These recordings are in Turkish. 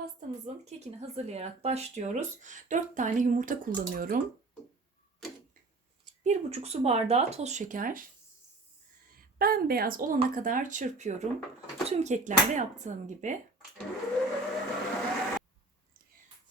Pastamızın kekini hazırlayarak başlıyoruz. 4 tane yumurta kullanıyorum. 1,5 su bardağı toz şeker. Bembeyaz olana kadar çırpıyorum. Tüm keklerde yaptığım gibi.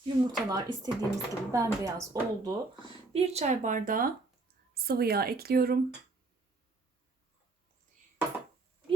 Yumurtalar istediğimiz gibi bembeyaz oldu. 1 çay bardağı sıvı yağ ekliyorum.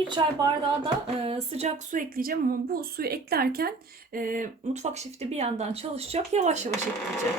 Bir çay bardağı da e, sıcak su ekleyeceğim ama bu suyu eklerken e, mutfak şefti bir yandan çalışacak. Yavaş yavaş ekleyeceğim.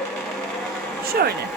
Şöyle.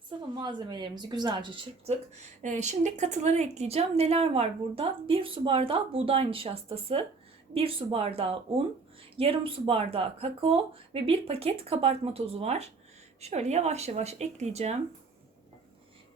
Sıvı malzemelerimizi güzelce çırptık. E, şimdi katıları ekleyeceğim. Neler var burada? 1 su bardağı buğday nişastası, 1 su bardağı un, yarım su bardağı kakao ve 1 paket kabartma tozu var. Şöyle yavaş yavaş ekleyeceğim.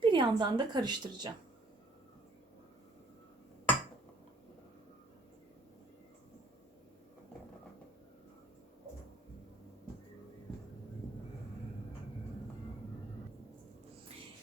Bir yandan da karıştıracağım.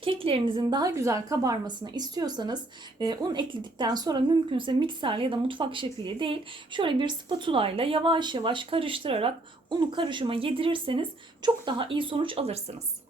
Keklerinizin daha güzel kabarmasını istiyorsanız e, un ekledikten sonra mümkünse mikserle ya da mutfak şefiyle değil şöyle bir spatula ile yavaş yavaş karıştırarak unu karışıma yedirirseniz çok daha iyi sonuç alırsınız.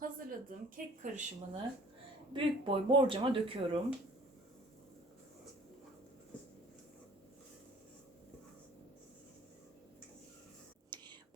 Hazırladığım kek karışımını büyük boy borcama döküyorum.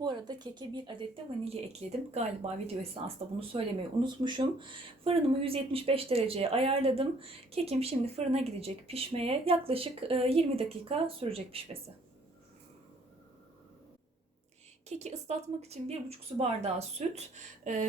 Bu arada keke bir adet de vanilya ekledim. Galiba video esnasında bunu söylemeyi unutmuşum. Fırınımı 175 dereceye ayarladım. Kekim şimdi fırına gidecek pişmeye. Yaklaşık 20 dakika sürecek pişmesi. Keki ıslatmak için 1,5 su bardağı süt,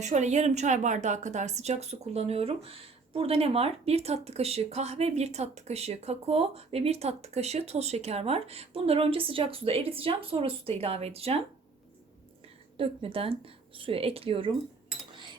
şöyle yarım çay bardağı kadar sıcak su kullanıyorum. Burada ne var? 1 tatlı kaşığı kahve, 1 tatlı kaşığı kakao ve 1 tatlı kaşığı toz şeker var. Bunları önce sıcak suda eriteceğim, sonra süte ilave edeceğim dökmeden suyu ekliyorum.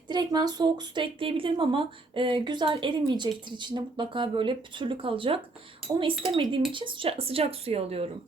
Direkt ben soğuk da ekleyebilirim ama e, güzel erimeyecektir. İçinde mutlaka böyle pütürlü kalacak. Onu istemediğim için sıcak, sıcak suyu alıyorum.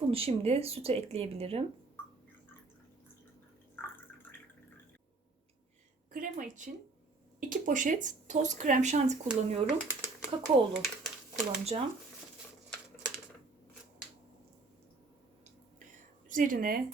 Bunu şimdi süte ekleyebilirim. Krema için 2 poşet toz krem şanti kullanıyorum. Kakaolu kullanacağım. Üzerine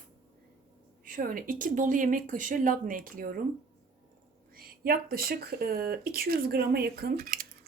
şöyle iki dolu yemek kaşığı labne ekliyorum. Yaklaşık 200 grama yakın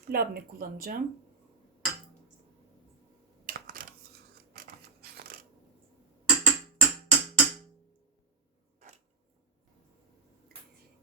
labne kullanacağım.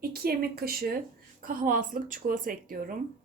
İki yemek kaşığı kahvaltılık çikolata ekliyorum.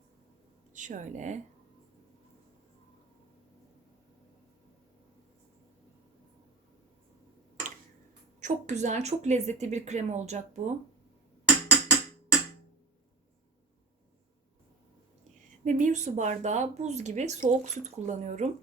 Şöyle. Çok güzel, çok lezzetli bir krema olacak bu. Ve bir su bardağı buz gibi soğuk süt kullanıyorum.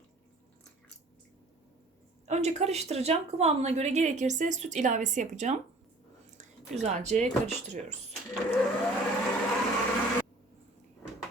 Önce karıştıracağım. Kıvamına göre gerekirse süt ilavesi yapacağım. Güzelce karıştırıyoruz.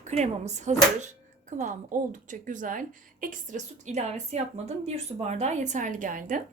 Kremamız hazır. Kıvamı oldukça güzel. Ekstra süt ilavesi yapmadım. Bir su bardağı yeterli geldi.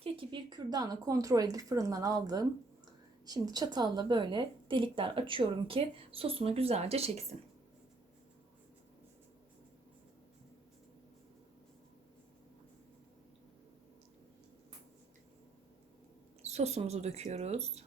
Keki bir kürdanla kontrol edip fırından aldım. Şimdi çatalla böyle delikler açıyorum ki sosunu güzelce çeksin. Sosumuzu döküyoruz.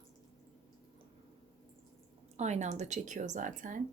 Aynı anda çekiyor zaten.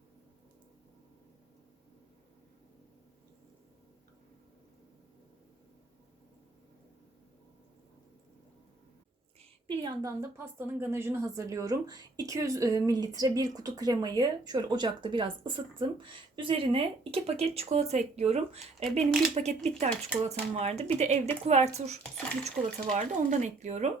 Bir yandan da pastanın ganajını hazırlıyorum. 200 e, mililitre bir kutu kremayı şöyle ocakta biraz ısıttım. Üzerine 2 paket çikolata ekliyorum. E, benim bir paket bitter çikolatam vardı. Bir de evde kuvertür sütlü çikolata vardı. Ondan ekliyorum.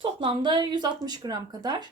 Toplamda 160 gram kadar.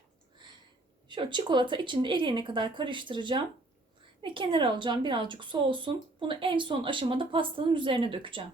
Şöyle çikolata içinde eriyene kadar karıştıracağım. Ve kenara alacağım birazcık soğusun. Bunu en son aşamada pastanın üzerine dökeceğim.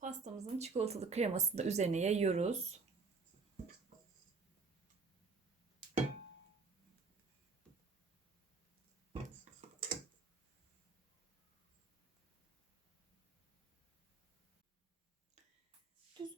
Pastamızın çikolatalı kremasını da üzerine yayıyoruz.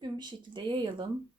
düzgün bir şekilde yayalım.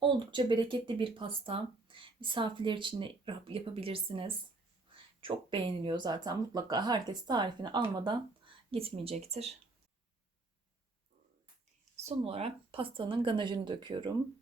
Oldukça bereketli bir pasta. Misafirler için de yapabilirsiniz. Çok beğeniliyor zaten. Mutlaka herkes tarifini almadan gitmeyecektir. Son olarak pastanın ganajını döküyorum.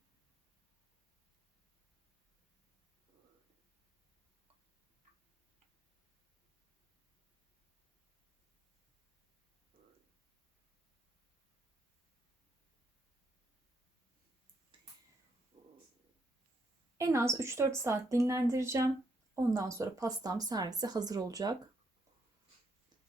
En az 3-4 saat dinlendireceğim. Ondan sonra pastam servise hazır olacak.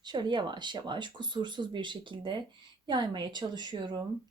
Şöyle yavaş yavaş kusursuz bir şekilde yaymaya çalışıyorum.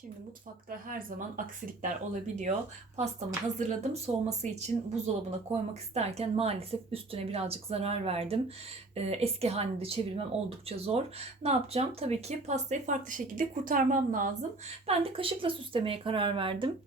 Şimdi mutfakta her zaman aksilikler olabiliyor. Pastamı hazırladım. Soğuması için buzdolabına koymak isterken maalesef üstüne birazcık zarar verdim. Ee, eski halinde çevirmem oldukça zor. Ne yapacağım? Tabii ki pastayı farklı şekilde kurtarmam lazım. Ben de kaşıkla süslemeye karar verdim.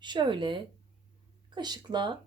Şöyle kaşıkla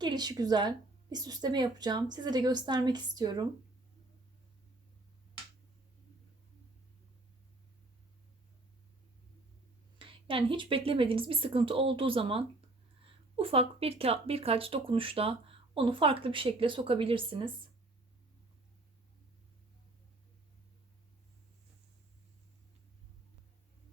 gelişi güzel bir süsleme yapacağım. Size de göstermek istiyorum. Yani hiç beklemediğiniz bir sıkıntı olduğu zaman ufak bir birkaç dokunuşla onu farklı bir şekilde sokabilirsiniz.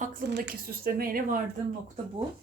Aklımdaki süslemeyle vardığım nokta bu.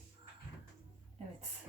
Evet.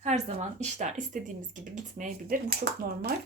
Her zaman işler istediğimiz gibi gitmeyebilir. Bu çok normal.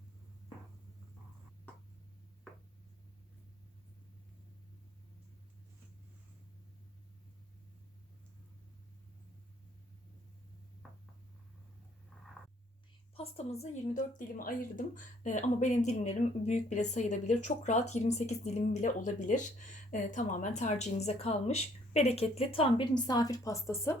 Pastamızı 24 dilime ayırdım ee, ama benim dilimlerim büyük bile sayılabilir. Çok rahat 28 dilim bile olabilir. Ee, tamamen tercihinize kalmış. Bereketli tam bir misafir pastası.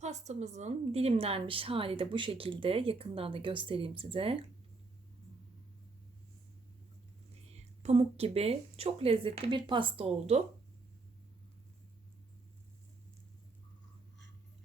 Pastamızın dilimlenmiş hali de bu şekilde. Yakından da göstereyim size. Pamuk gibi çok lezzetli bir pasta oldu.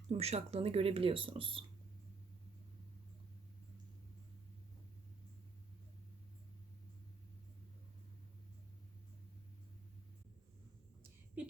Yumuşaklığını görebiliyorsunuz.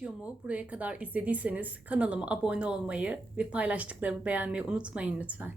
Videomu buraya kadar izlediyseniz kanalıma abone olmayı ve paylaştıklarımı beğenmeyi unutmayın lütfen.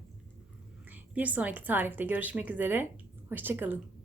Bir sonraki tarifte görüşmek üzere. Hoşçakalın.